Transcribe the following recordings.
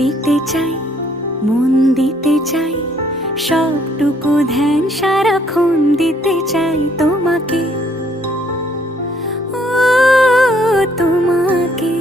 দিতে চাই, মন দিতে চাই, সবটুকু ধ্যান সারাক্ষণ দিতে চাই তোমাকে। তোমাকে।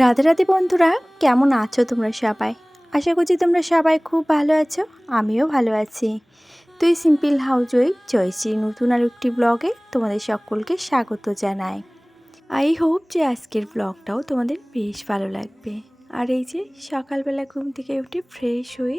রাধে রাধে বন্ধুরা, কেমন আছো তোমরা সবাই? আশা করছি তোমরা সবাই খুব ভালো আছো, আমিও ভালো আছি। তুই সিম্পল হাউজ ওই জয়শ্রী, নতুন আর একটি ব্লগে তোমাদের সকলকে স্বাগত জানাই। আই হোপ যে আজকের ব্লগটাও তোমাদের বেশ ভালো লাগবে। আর এই যে সকালবেলা ঘুম থেকে উঠে ফ্রেশ হয়ে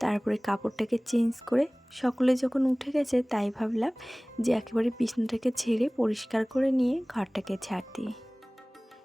তারপরে কাপড়টাকে চেঞ্জ করে সকলে যখন উঠে গেছে তাই ভাবলাম যে একেবারে বিছনাটাকে ছেড়ে পরিষ্কার করে নিয়ে ঘরটাকে ঝাড় দিই।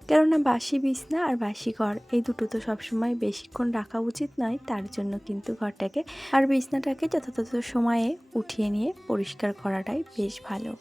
কেননা বাসি বিছনা আর বাসি ঘর এই দুটো তো সবসময় বেশিক্ষণ রাখা উচিত নয়, তার জন্য কিন্তু ঘরটাকে আর বিছনাটাকে যথাযথ সময়ে উঠিয়ে নিয়ে পরিষ্কার করাটাই বেশ ভালো।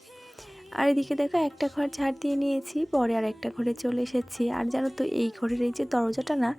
আর এদিকে দেখো একটা ঘর ঝাড় দিয়ে নিয়েছি, পরে আর একটা ঘরে চলে এসেছি। আর জানো তো, এই ঘরের এই যে দরজাটা না,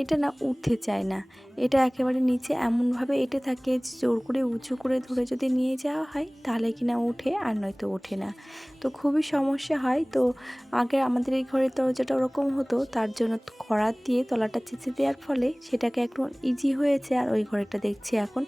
এটা না উঠতে চায় না। এটা একেবারে নিচে এমনভাবে এটে থাকে জোর করে উঁচু করে ধরে যদি নিয়ে যাওয়া হয়, তাহলে কিনা ওঠে আর নয়তো ওঠে না। তো খুবই সমস্যা হয়। তো আগে আমাদের এই ঘরের দরজাটা ওরকম হতো, তার জন্য করাত দিয়ে তলাটা চেঁচে দেওয়ার ফলে সেটাকে একটু ইজি হয়েছে। আর ওই ঘরেরটা দেখছি এখন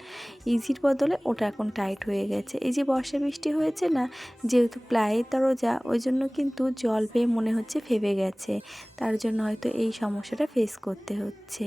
ইজির বদলে ওটা এখন টাইট হয়ে গেছে। এই যে বর্ষা বৃষ্টি হয়েছে না, যেহেতু প্লায়ের দরজা ওই জন্য কিন্তু জল পেয়ে মনে হচ্ছে ফেবে গেছে। তার জন্য হয়তো এই সমস্যাটা ফেস করতে হচ্ছে।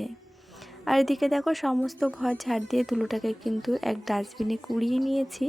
আর এদিকে দেখো, সমস্ত ঘর ঝাড় দিয়ে ধুলোটাকে কিন্তু এক ডাস্টবিনে কুড়িয়ে নিয়েছি।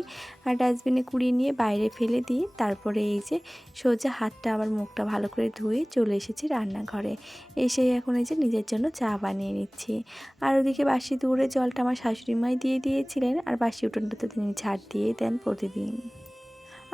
আর ডাস্টবিনে কুড়িয়ে নিয়ে বাইরে ফেলে দিয়ে তারপরে এই যে সোজা হাতটা আবার মুখটা ভালো করে ধুয়ে চলে এসেছি রান্নাঘরে। এসে এখন এই যে নিজের জন্য চা বানিয়ে নিচ্ছি। আর ওদিকে বাসি দূরে জলটা আমার শাশুড়ি মাই দিয়ে দিয়েছিলেন। আর বাসি উঠোনটা তো তিনি ঝাড় দিয়ে দেন প্রতিদিন।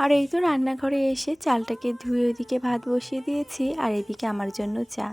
আর এই তো রান্নাঘরে এসে চালটাকে ধুয়ে ওইদিকে ভাত বসিয়ে দিয়েছি, আর এদিকে আমার জন্য চা।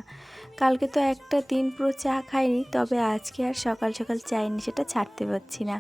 কালকে তো একটা দিন পুরো চা খাইনি, তবে আজকে আর সকাল সকাল চাইনি, সেটা ছাড়তে পারছি না।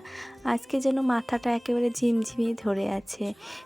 আজকে যেন মাথাটা একেবারে ঝিমঝিমিয়ে ধরে আছে।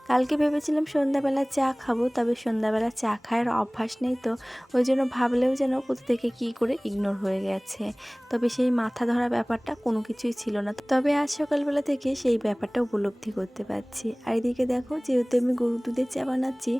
কালকে ভেবেছিলাম সন্ধ্যাবেলা চা খাব, তবে সন্ধ্যাবেলা চা খাওয়ার অভ্যাস নেই তো, ওই জন্য ভাবলেও যেন কোথা থেকে কী করে ইগনোর হয়ে গেছে। তবে সেই মাথা ধরা ব্যাপারটা কোনো কিছুই ছিল না। তবে আজ সকালবেলা থেকে সেই ব্যাপারটা উপলব্ধি করতে পারছি। আর এদিকে দেখো, যেহেতু আমি গরু দুধের চা বানাচ্ছি,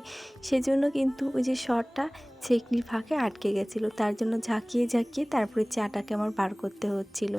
সেজন্য কিন্তু ওই যে শরটা ছেকনির ফাঁকে আটকে গেছিল। তার জন্য ঝাঁকিয়ে ঝাঁকিয়ে তারপরে চাটাকে আমার বার করতে হচ্ছিল।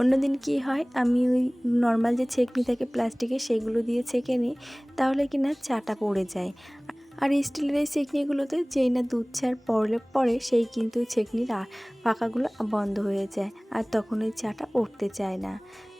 অন্যদিন কি হয়, আমি ওই নর্মাল যে ছেকনি থাকে প্লাস্টিকের সেগুলো দিয়ে ছেঁকে নিই, তাহলে কি না চাটা পড়ে যায়। আর স্টিলের এই ছেকনিগুলোতে যেই না দুধ ছাড় পড়লে পরে সেই কিন্তু ছেকনির পাখাগুলো বন্ধ হয়ে যায়, আর তখন ওই চাটা পড়তে চায় না।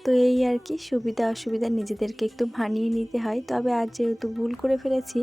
তো এই আর কি, সুবিধা অসুবিধা নিজেদেরকে একটু মানিয়ে নিতে হয়। তবে আজ যেহেতু ভুল করে ফেলেছি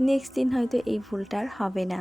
নেক্সট দিন হয়তো এই ভুলটা আর হবে না।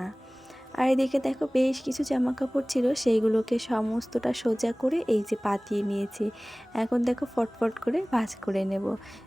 আর এদিকে দেখো বেশ কিছু জামা কাপড় ছিল, সেইগুলোকে সমস্তটা সোজা করে এই যে পাতিয়ে নিয়েছি। এখন দেখো ফটফট করে ভাঁজ করে নেব।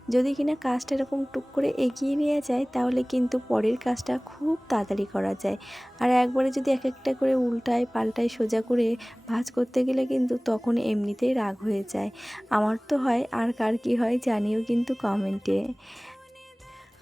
যদি কিনা কাজটা এরকম টুক করে এগিয়ে নিয়ে যায়, তাহলে কিন্তু পরের কাজটা খুব তাড়াতাড়ি করা যায়। আর একবারে যদি এক একটা করে উল্টায় পাল্টায় সোজা করে ভাঁজ করতে গেলে কিন্তু তখন এমনিতেই রাগ হয়ে যায়। আমার তো হয়, আর কার কী হয় জানিও কিন্তু কমেন্টে।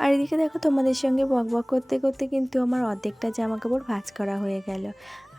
আর এদিকে দেখো তোমাদের সঙ্গে বক বক করতে করতে কিন্তু আমার অর্ধেকটা জামা কাপড় ভাঁজ করা হয়ে গেল।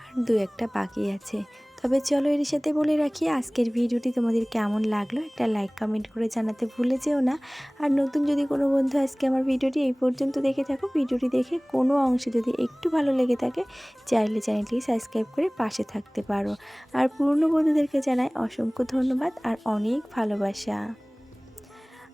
আর দু একটা বাকি আছে। তবে চলো এর সাথে বলে রাখি, আজকের ভিডিওটি তোমাদের কেমন লাগল একটা লাইক কমেন্ট করে জানাতে ভুলে যেও না। আর নতুন যদি কোনো বন্ধু আজকে আমার ভিডিওটি এই পর্যন্ত দেখে থাকো, ভিডিওটি দেখে কোনো অংশে যদি একটু ভালো লেগে থাকে, চাইলে চ্যানেলটি সাবস্ক্রাইব করে পাশে থাকতে পারো। আর পুরনো বন্ধুদেরকে জানাই অসংখ্য ধন্যবাদ আর অনেক ভালোবাসা।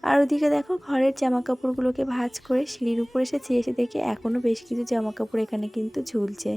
আর ওদিকে দেখো ঘরের জামা কাপড়গুলোকে ভাঁজ করে সিঁড়ির উপর এসেছি, এসে দেখে এখনও বেশ কিছু জামা কাপড় এখানে কিন্তু ঝুলছে।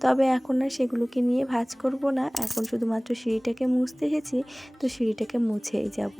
তবে এখন আর সেগুলোকে নিয়ে ভাঁজ করব না। এখন শুধুমাত্র সিঁড়িটাকে মুছতে এসেছি, তো সিঁড়িটাকে মুছেই যাব।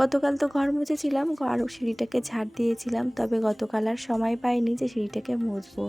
গতকাল তো ঘর মুছেছিলাম আর সিঁড়িটাকে ঝাড় দিয়েছিলাম, তবে গতকাল আর সময় পাইনি যে সিঁড়িটাকে মুছবো।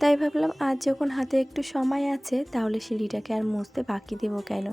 তাই ভাবলাম, আজ যখন হাতে একটু সময় আছে, তাহলে সিঁড়িটাকে আর মুছতে বাকি দেবো কেন?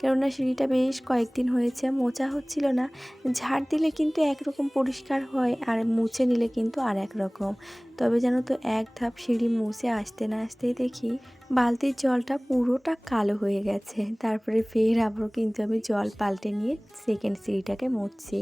কেননা সিঁড়িটা বেশ কয়েকদিন হয়েছে, মোচা হচ্ছিল না। ঝাড় দিলে কিন্তু একরকম পরিষ্কার হয়, আর মুছে নিলে কিন্তু আর এক রকম। তবে জানো তো, এক ধাপ সিঁড়ি মুছে আসতে না আসতেই দেখি বালতির জলটা পুরোটা কালো হয়ে গেছে। তারপরে ফের আবারও কিন্তু আমি জল পাল্টে নিয়ে সেকেন্ড সিঁড়িটাকে মুছছি।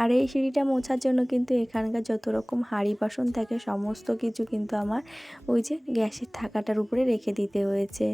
আর এই সিঁড়িটা মোছার জন্য কিন্তু এখানকার যত রকম হাঁড়ি বাসন থাকে, সমস্ত কিছু কিন্তু আমার ওই যে গ্যাসের থাকাটার উপরে রেখে দিতে হয়েছে।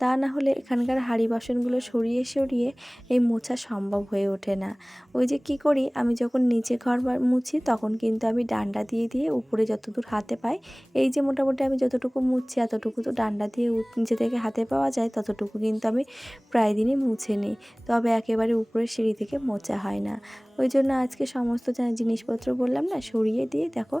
তা না হলে এখানকার হাঁড়ি বাসনগুলো সরিয়ে সরিয়ে এই মোছা সম্ভব হয়ে ওঠে না। ওই যে কি করি, আমি যখন নিচে ঘর মুছি তখন কিন্তু আমি ডান্ডা দিয়ে দিয়ে উপরে যতদূর হাতে পাই, এই যে মোটামুটি আমি যতটুকু মুছছি এতটুকু তো ডান্ডা দিয়ে নিচে থেকে হাতে পাওয়া যায়, ততটুকু কিন্তু আমি প্রায় দিনই মুছে নিই। তবে একেবারে উপরের সিঁড়ি থেকে মোচা হয় না। ওই জন্য আজকে সমস্ত জিনিসপত্র বললাম না, সরিয়ে দিয়ে দেখো,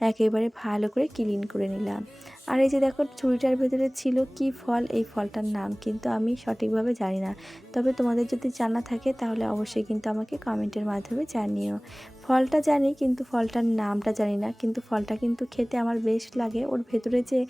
একেবারে ভালো করে ক্লিন করে নিলাম। আর এই যে দেখো চুড়িটার ভেতরে ছিল কি ফল, এই ফলটার নাম কিন্তু আমি সঠিকভাবে জানি না। তবে তোমাদের যদি জানা থাকে তাহলে অবশ্যই কিন্তু আমাকে কমেন্টের মাধ্যমে জানিও। ফলটা জানি কিন্তু ফলটার নামটা জানি না, কিন্তু ফলটা কিন্তু খেতে আমার বেশ লাগে। ওর ভেতরে যে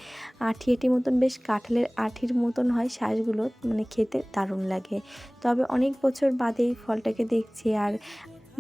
আঠি আঠি মতন বেশ কাঁঠালের আঠির মতন হয় শ্বাসগুলো মানে খেতে দারুণ লাগে। তবে অনেক বছর বাদে এই ফলটাকে দেখছি আর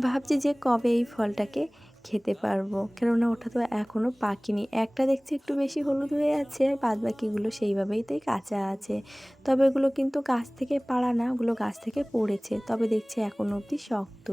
ভাবছি যে কবে এই ফলটাকে খেতে পারব। কেননা ওটা তো এখনও পাকিনি। একটা দেখছি একটু বেশি হলুদ হয়ে আছে আর বাদ বাকিগুলো সেইভাবেই তাই কাঁচা আছে। তবে এগুলো কিন্তু গাছ থেকে পাড়া না, ওগুলো গাছ থেকে পড়েছে। তবে দেখছি এখনও অবধি শক্ত।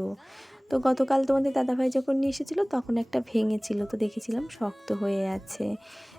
তো গতকাল তোমাদের দাদাভাই যখন নিয়ে এসেছিল, তখন একটা ভেঙেছিল, তো দেখেছিলাম শক্ত হয়ে আছে।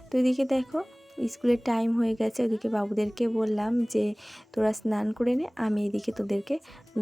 তো এদিকে দেখো স্কুলের টাইম হয়ে গেছে, ওদিকে বাবুদেরকে বললাম যে, তোরা স্নান করে নে, আমি এদিকে তোদেরকে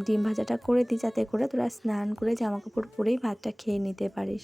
ডিম ভাজাটা করে দিই, যাতে করে তোরা স্নান করে জামা কাপড় পরেই ভাতটা খেয়ে নিতে পারিস।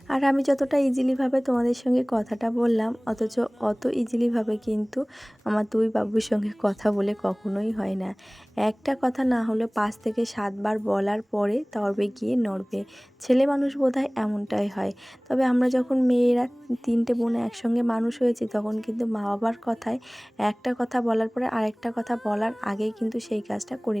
আর আমি যতটা ইজিলিভাবে তোমাদের সঙ্গে কথাটা বললাম, অথচ অত ইজিলিভাবে কিন্তু আমার দুই বাবুর সঙ্গে কথা বলে কখনোই হয় না। একটা কথা না হলে পাঁচ থেকে সাতবার বলার পরে তবে গিয়ে নড়বে। ছেলে মানুষ বোধহয় এমনটাই হয়। তবে আমরা যখন মেয়েরা তিনটে বোনে একসঙ্গে মানুষ হয়েছি, তখন কিন্তু মা বাবার কথায় একটা কথা বলার পরে আরেকটা কথা বলার আগেই কিন্তু সেই কাজটা করে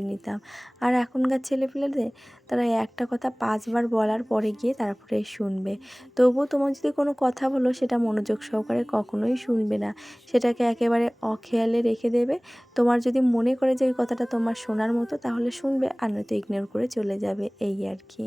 নিতাম। আর এখনকার ছেলেপিলেদের, তারা একটা কথা পাঁচবার বলার পরে গিয়ে তারপরে শুনবে। তবুও তোমার যদি কোনো কথা বলো, সেটা মনোযোগ সহকারে কখনোই শুনবে না। সেটাকে একেবারে অখেয়ালে রেখে দেবে। তোমার যদি মনে করে যে ওই কথাটা তোমার শোনার মতো তাহলে শুনবে আর নয়তো ইগনোর করে চলে যাবে এই আর কি।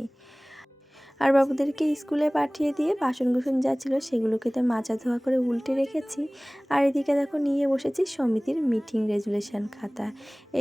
আর বাবুদেরকে স্কুলে পাঠিয়ে দিয়ে বাসন কুসন যা ছিল সেগুলোকে তো মাজা ধোয়া করে উল্টে রেখেছি। আর এদিকে দেখো নিয়ে বসেছি সমিতির মিটিং রেজুলেশন খাতা।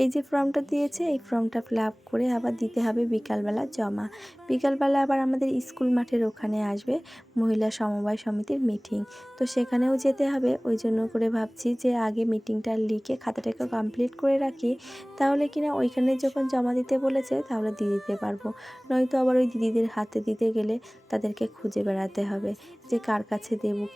এই যে ফর্মটা দিয়েছে, এই ফর্মটা ফিল আপ করে আবার দিতে হবে বিকালবেলা জমা। বিকালবেলা আবার আমাদের স্কুল মাঠের ওখানে আসবে মহিলা সমবায় সমিতির মিটিং। তো সেখানেও যেতে হবে। ওই জন্য করে ভাবছি যে আগে মিটিংটা লিখে খাতাটাকে কমপ্লিট করে রাখি। তাহলে কিনা ওইখানে যখন জমা দিতে বলেছে তাহলে দিয়ে দিতে পারব। নয়তো আবার ওই দিদিদের হাতে দিতে গেলে তাদেরকে খুঁজে বেড়াতে হবে যে কার কাছে দেবো,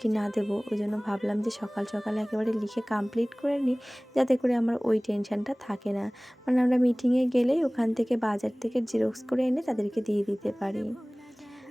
কি না দেবো। ওই জন্য ভাবলাম যে সকাল সকাল একেবারে লিখে কমপ্লিট করে নিই, যাতে করে আমার ওই টেনশানটা থাকে না। মানে আমরা মিটিংয়ে গেলেই ওখান থেকে বাজার থেকে জেরক্স করে এনে তাদেরকে দিয়ে দিতে পারি।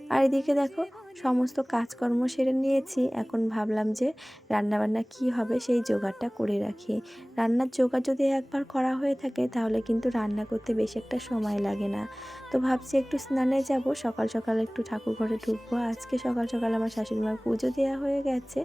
আর এদিকে দেখো, সমস্ত কাজকর্ম সেরে নিয়েছি। এখন ভাবলাম যে রান্নাবান্না কি হবে সেই জোগাড়টা করে রাখি। রান্নার জোগাড় যদি একবার করা হয়ে থাকে, তাহলে কিন্তু রান্না করতে বেশি একটা সময় লাগে না। তো ভাবছি একটু স্নানে যাব, সকাল সকাল একটু ঠাকুর ঘরে ঢুকবো। আজকে সকাল সকাল আমার শাশুড়ি মার পুজো দেওয়া হয়ে গেছে।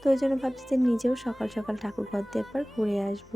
তো ওই জন্য ভাবছি যে নিজেও সকাল সকাল ঠাকুর ঘর দিয়ে একবার ঘুরে আসব।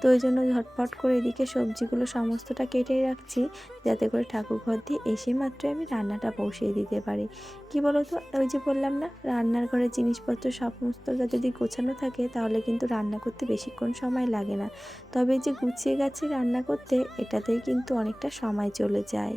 তো ওই জন্য ঝটপট করে এদিকে সবজিগুলো সমস্তটা কেটে রাখছি, যাতে করে ঠাকুর ঘর দিয়ে এসে মাত্র আমি রান্নাটা পৌঁছিয়ে দিতে পারি। কি বলো তো ওই যে বললাম না, রান্নার ঘরের জিনিসপত্র সমস্তটা যদি গোছানো থাকে, তাহলে কিন্তু রান্না করতে বেশিক্ষণ সময় লাগে না। তবে যে গুছিয়ে গেছি রান্না করতে, এটাতেই কিন্তু অনেকটা সময় চলে যায়।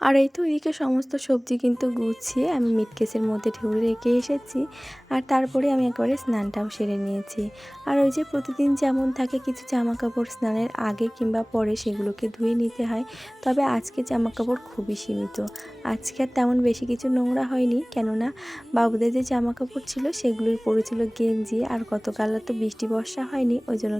আর এই তো এদিকে সমস্ত সবজি কিন্তু গুছিয়ে আমি মিট কেসের মধ্যে ঢেউড়ে রেখে এসেছি। আর তারপরে আমি একবারে স্নানটাও সেরে নিয়েছি। আর ওই যে প্রতিদিন যেমন থাকে কিছু জামা কাপড় স্নানের আগে কিংবা পরে সেগুলোকে ধুয়ে নিতে হয়। তবে আজকে জামা কাপড় খুবই সীমিত। আজকে আর তেমন বেশি কিছু নোংরা হয়নি। কেননা বাবুদের যে জামা কাপড় ছিল সেগুলোর পড়েছিল গেঞ্জি। আর গতকাল তো বৃষ্টি বর্ষা হয়নি, ওই জন্য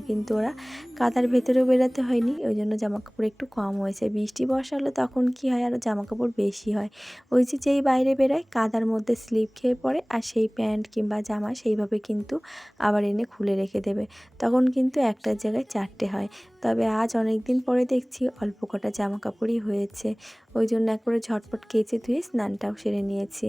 কিন্তু ওরা কাদার ভেতরেও বেরোতে হয়নি। ওই জন্য জামা কাপড় একটু কম হয়েছে। বৃষ্টি বর্ষা হলে তখন কি হয় আর জামা কাপড় বেশি হয়। ওই যে যেই বাইরে বেরোয়, কাদার মধ্যে স্লিপ খেয়ে পড়ে আর সেই প্যান্ট কিংবা জামা সেইভাবে কিন্তু আবার এনে খুলে রেখে দেবে। তখন কিন্তু একটার জায়গায় চারটে হয়। তবে আজ অনেক দিন পরে দেখছি অল্প কটা জামা কাপড়ই হয়েছে। ওই জন্য একবারে ঝটপট কেচে ধুয়ে স্নানটাও সেরে নিয়েছি।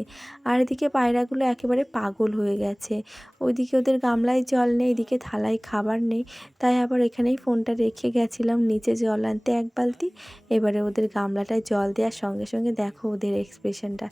আর এদিকে পায়রাগুলো একেবারে পাগল হয়ে গেছে। ওইদিকে ওদের গামলায় জল নেই, এদিকে থালায় খাবার নেই। তাই আবার এখানেই ফোনটা রেখে গেছিলাম, নিচে জল আনতে এক বালতি। এবারে ওদের গামলাটায় জল দেওয়ার সঙ্গে সঙ্গে দেখো ওদের এক্সপ্রেশনটা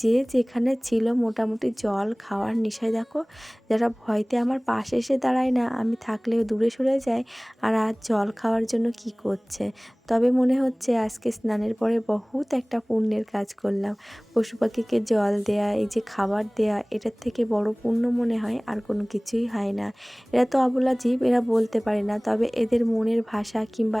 যে যেখানে ছিল মোটামুটি জল খাওয়ার নেশায় দেখো, যারা ভয়তে আমার পাশে এসে দাঁড়ায় না, আমি থাকলেও দূরে সরে যায় আর আজ জল খাওয়ার জন্য কি করছে? তবে মনে হচ্ছে আজকে স্নানের পরে বহুত একটা পুণ্যের কাজ করলাম। পশু পাখিকে জল দেয়া, এই যে খাবার দেয়া, এটার থেকে বড় পুণ্য মনে হয় আর কোনো কিছুই হয় না। এরা তো অবলা জীব, এরা বলতে পারে না। তবে এদের মনের ভাষা কিংবা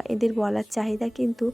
এদের বলার চাহিদা কিন্তু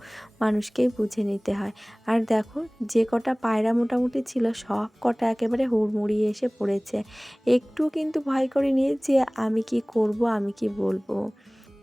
মানুষকেই বুঝে নিতে হয়। আর দেখো, যে কটা পায়রা মোটামুটি ছিল, সব কটা একেবারে হুড়মুড়িয়ে এসে পড়েছে। একটু কিন্তু ভয় করিনি যে আমি কি করব, আমি কি বলব?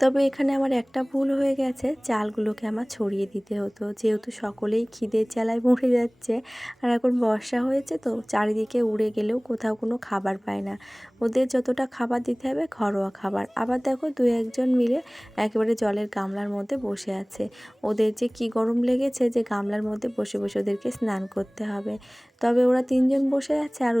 তবে এখানে আমার একটা ভুল হয়ে গেছে। চালগুলোকে আমার ছড়িয়ে দিতে হতো। যেহেতু সকলেই খিদে চালায় মরে যাচ্ছে আর এখন বর্ষা হয়েছে, তো চারিদিকে উড়ে গেলেও কোথাও কোনো খাবার পায় না। ওদের যতটা খাবার দিতে হবে ঘরোয়া খাবার। আবার দেখো দু একজন মিলে একেবারে জলের গামলার মধ্যে বসে আছে। ওদের যে কি গরম লেগেছে যে গামলার মধ্যে বসে বসে ওদেরকে স্নান করতে হবে। তবে ওরা তিনজন বসে আছে আরও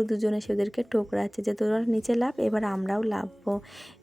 দুজনে এসে ওদেরকে টোকরাচ্ছে যে তোরা নিচে লাভ এবার আমরাও লাভবো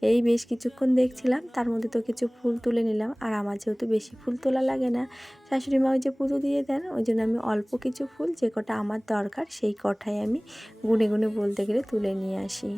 এই বেশ কিছুক্ষণ দেখছিলাম, তার মধ্যে তো কিছু ফুল তুলে নিলাম। আর আমার যেহেতু বেশি ফুল তোলা লাগে না শাশুড়ি মা ওই যে পুজো দিয়ে দেন, ওই জন্য আমি অল্প কিছু ফুল, যে কটা আমার দরকার, সেই কটাই আমি গুনে গুনে বলতে গেলে তুলে নিয়ে আসি,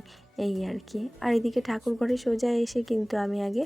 এই আর কি। আর এদিকে ঠাকুর ঘরে সোজা এসে কিন্তু আমি আগে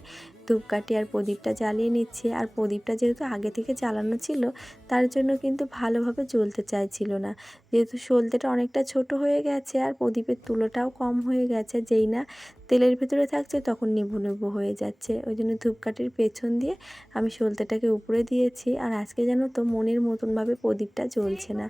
ধূপকাঠি আর প্রদীপটা জ্বালিয়ে নিচ্ছি, আর প্রদীপটা যেহেতু আগে থেকে জ্বালানো ছিল, তার জন্য কিন্তু ভালোভাবে জ্বলতে চাইছিল না। যেহেতু সলতেটা অনেকটা ছোট হয়ে গেছে, আর প্রদীপের তুলোটাও কম হয়ে গেছে, যেই না তেলের ভিতরে থাকছে, তখন নিভু নিভু হয়ে যাচ্ছে। ওই জন্য ধূপকাঠির পেছন দিয়ে আমি সলতেটাকে উপরে দিয়েছি, আর আজকে যেন তো মনের মতনভাবে প্রদীপটা জ্বলছে না।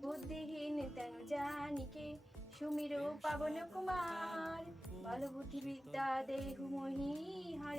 বুদ্ধিহীন সুমির পাবন কুমার বল বিদ্যা দেহু মোহি, হর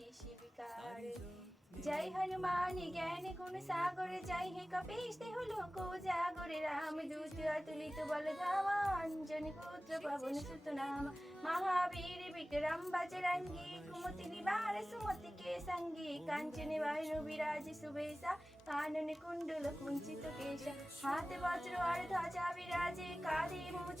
শিবিকার জয় হনুমান জ্ঞান গুণ সাগর জয় হে কপীশ দেহ লোক জাগরে রাম দূত অতুলিত বল ধামাঞ্জনি পুত্র পবন সুত নাম মহাবীর বিক্রম বজরঙ্গী কুমতি নিবার সুমতি কে সঙ্গী কাঞ্চন বায়ু বিরাজ সুবেশা কানন কুণ্ডল কুঞ্চিত কেশ হাত বজ্র আর ধ্বজা বিরাজে কাঁধে মুজ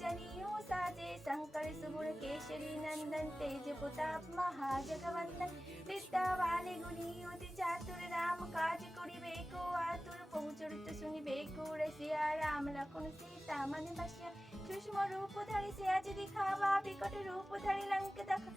জনিও সাজে শঙ্কর সুগুণ কেশরী নন্দন তেজ প্রতাপ মহাজগবন্দন বিদ্যাবানে গুণী চাতুর রাম কাজ করিবে কো আতুর প্রভু চরিত্র শুনিবে কো রসিয়া রাম লক্ষণ সীতা মানে বাসিয়া সূক্ষ্ম রূপ ধারী সে আজ দেখাবা বিকট রূপ ধারী লঙ্কে দেখা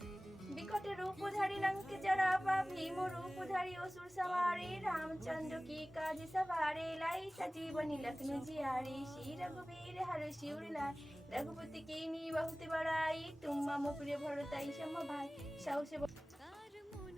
বিকট রূপ ধারী লঙ্কে জরাবা ভীম রূপ ধারী অসুর সবারে রামচন্দ্র কি কাজ সবারে লাই সজীবনী লক্ষ্ণ জিয়ারে শ্রী রঘুবীর হর শিউর লাই রঘুপতি কি নি বহুত বড়াই তুম মম প্রিয় ভরতাই সম ভাই সৌ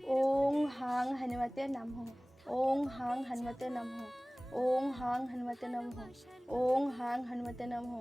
ওং হাং হনুমতে নমঃ ওং হাং হনুমতে নমঃ ওং হাং হনুমতে নমঃ ওং হাং হনুমতে নমঃ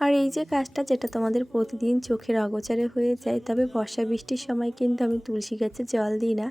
আর এই যে কাজটা যেটা তোমাদের প্রতিদিন চোখের অগোচারে হয়ে যায়, তবে বর্ষা বৃষ্টির সময় কিন্তু আমি তুলসী গাছে জল দিই না।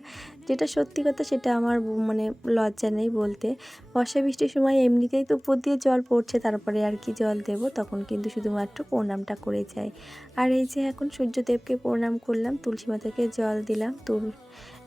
যেটা সত্যি কথা সেটা আমার মানে লজ্জা নেই বলতে। বর্ষা বৃষ্টির সময় এমনিতেই তো উপর দিয়ে জল পড়ছে, তারপরে আর কি জল দেব, তখন কিন্তু শুধুমাত্র প্রণামটা করে যাই। আর এই যে এখন সূর্যদেবকে প্রণাম করলাম, তুলসী মাতাকে জল দিলাম, তুল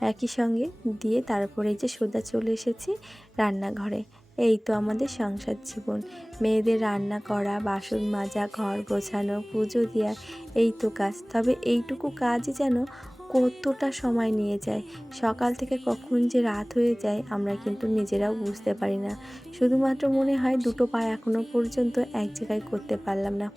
একই সঙ্গে দিয়ে তারপরে যে সোজা চলে এসেছি রান্নাঘরে। এই তো আমাদের সংসার জীবন। মেয়েদের রান্না করা, বাসন মাজা, ঘর গোছানো, পুজো দেওয়া, এই তো কাজ। তবে এইটুকু কাজই যেন কতটা সময় নিয়ে যায়। সকাল থেকে কখন যে রাত হয়ে যায়, আমরা কিন্তু নিজেরাও বুঝতে পারি না। শুধুমাত্র মনে হয় দুটো পা এখনও পর্যন্ত এক জায়গায় করতে পারলাম না।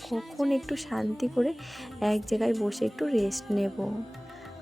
কখন একটু শান্তি করে এক জায়গায় বসে একটু রেস্ট নেব।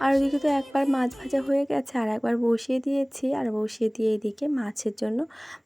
আর ওদিকে তো একবার মাছ ভাজা হয়ে গেছে, আর একবার বসিয়ে দিয়েছি। আর বসিয়ে দিয়ে এদিকে মাছের জন্য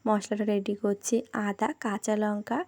মশলাটা রেডি করছি। আদা, কাঁচা লঙ্কা,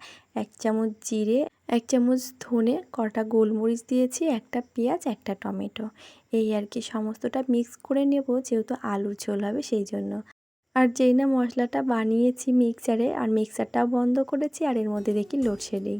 এক চামচ জিরে, এক চামচ ধনে, কটা গোলমরিচ দিয়েছি, একটা পেঁয়াজ, একটা টমেটো। এই আর কি সমস্তটা মিক্স করে নেব, যেহেতু আলুর ঝোল হবে সেই জন্য। আর যেই না মশলাটা বানিয়েছি মিক্সারে আর মিক্সারটাও বন্ধ করেছি, আর এর মধ্যে দেখি লোডশেডিং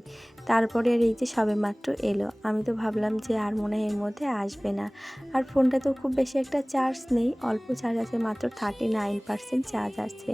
তারপরে আর এই যে সবে মাত্র এলো। আমি তো ভাবলাম যে আর মনে হয় এর মধ্যে আসবে না। আর ফোনটা তো খুব বেশি একটা চার্জ নেই। অল্প চার্জ আছে, মাত্র থার্টি নাইন পার্সেন্ট চার্জ আছে।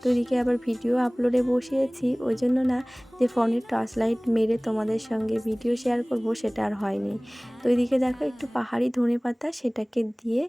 তো এদিকে আবার ভিডিও আপলোডে বসিয়েছি। ওই জন্য না যে ফোনের টর্চ লাইট মেরে তোমাদের সঙ্গে ভিডিও শেয়ার করব, সেটা আর হয়নি। তো এদিকে দেখো একটু পাহাড়ি ধনে পাতা সেটাকে দিয়ে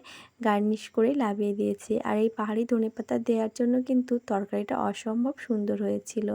গার্নিশ করে লাভিয়ে দিয়েছি। আর এই পাহাড়ি ধনে পাতা দেওয়ার জন্য কিন্তু তরকারিটা অসম্ভব সুন্দর হয়েছিল।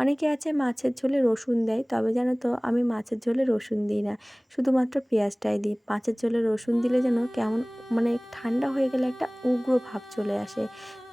অনেকে আছে মাছের ঝোলে রসুন দেয়, তবে জানো তো, আমি মাছের ঝোলে রসুন দিই না। শুধুমাত্র পেঁয়াজটাই দিই। মাছের ঝোলে রসুন দিলে যেন কেমন মানে ঠান্ডা হয়ে গেলে একটা উগ্র ভাব চলে আসে।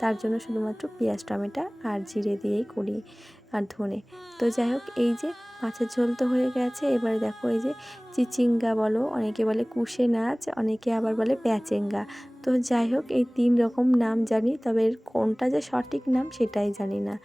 তার জন্য শুধুমাত্র পেঁয়াজ, টমেটো আর জিরে দিয়েই করি, আর ধনে। তো যাই হোক, এই যে মাছের ঝোল তো হয়ে গেছে। এবারে দেখো এই যে চিচিঙ্গা বলো, অনেকে বলে কুশে নাচ, অনেকে আবার বলে প্যাচেঙ্গা। তো যাই হোক, এই তিন রকম নাম জানি, তবে কোনটা যে সঠিক নাম সেটাই জানি না।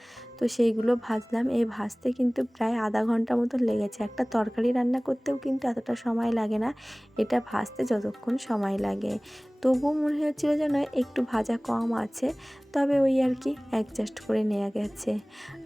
তো সেইগুলো ভাজলাম। এই ভাজতে কিন্তু প্রায় আধা ঘণ্টা মতো লেগেছে। একটা তরকারি রান্না করতেও কিন্তু এতটা সময় লাগে না। এটা ভাজতে যতক্ষণ সময় লাগে। তবুও মনে হচ্ছিল যেন একটু ভাজা কম আছে। তবে ওই আর কি অ্যাডজাস্ট করে নেওয়া গেছে।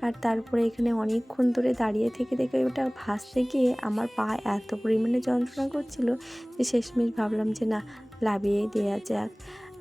আর তারপরে এখানে অনেকক্ষণ ধরে দাঁড়িয়ে থেকে থেকে ওটা ভাজতে গিয়ে আমার পা এত পরিমাণে যন্ত্রণা করছিল যে শেষমেশ ভাবলাম যে না, লাভিয়েই দেওয়া যাক।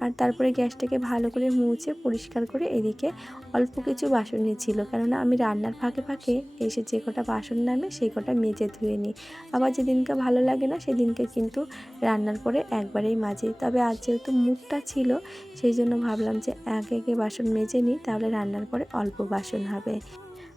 আর তারপরে গ্যাসটাকে ভালো করে মুছে পরিষ্কার করে এদিকে অল্প কিছু বাসন নিয়েছিল। কেননা আমি রান্নার ফাঁকে ফাঁকে এসে যে কটা বাসন নামে সেই কটা মেজে ধুয়ে নিই। আবার যেদিনকে ভালো লাগে না সেদিনকে কিন্তু রান্নার পরে একবারেই মাজি। তবে আজ যেহেতু মুখটা ছিল, সেই জন্য ভাবলাম যে একে একে বাসন মেজে নিই, তাহলে রান্নার পরে অল্প বাসন হবে।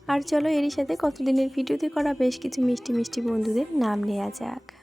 আর চলো এরই সাথে কতদিনের ভিডিওতে করা বেশ কিছু মিষ্টি মিষ্টি বন্ধুদের নাম নেওয়া যাক।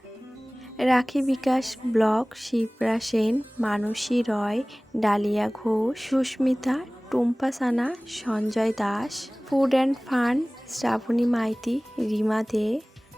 Rakhi Bikash block, Shibra Sen, Mansi Roy, Dalia Ghosh, Susmita, Tumpa Sana, Sanjay Das, food and fun, Shrabani Maiti, Rima De,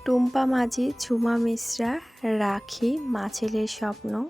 Tumpa Majhi, Jhuma Mishra, রাখি, মাছেলের স্বপ্ন,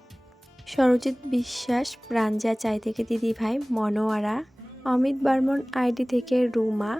সরজিৎ বিশ্বাস, প্রাঞ্জা চাই থেকে দিদিভাই মনোয়ারা, অমিত বর্মন আইডি থেকে রুমা,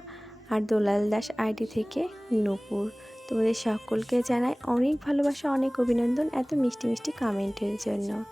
আর দোলাল দাস আইডি থেকে নূপুর। তোমাদের সকলকে জানাই অনেক ভালোবাসা, অনেক অভিনন্দন, এত মিষ্টি মিষ্টি কমেন্টের জন্য।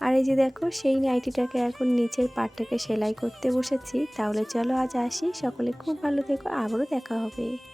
আর এই যে দেখো, সেই নাইটিটাকে এখন নিচের পাটটাকে সেলাই করতে বসেছি। তাহলে চলো আজ আসি। সকলে খুব ভালো থেকো। আবারও দেখা হবে।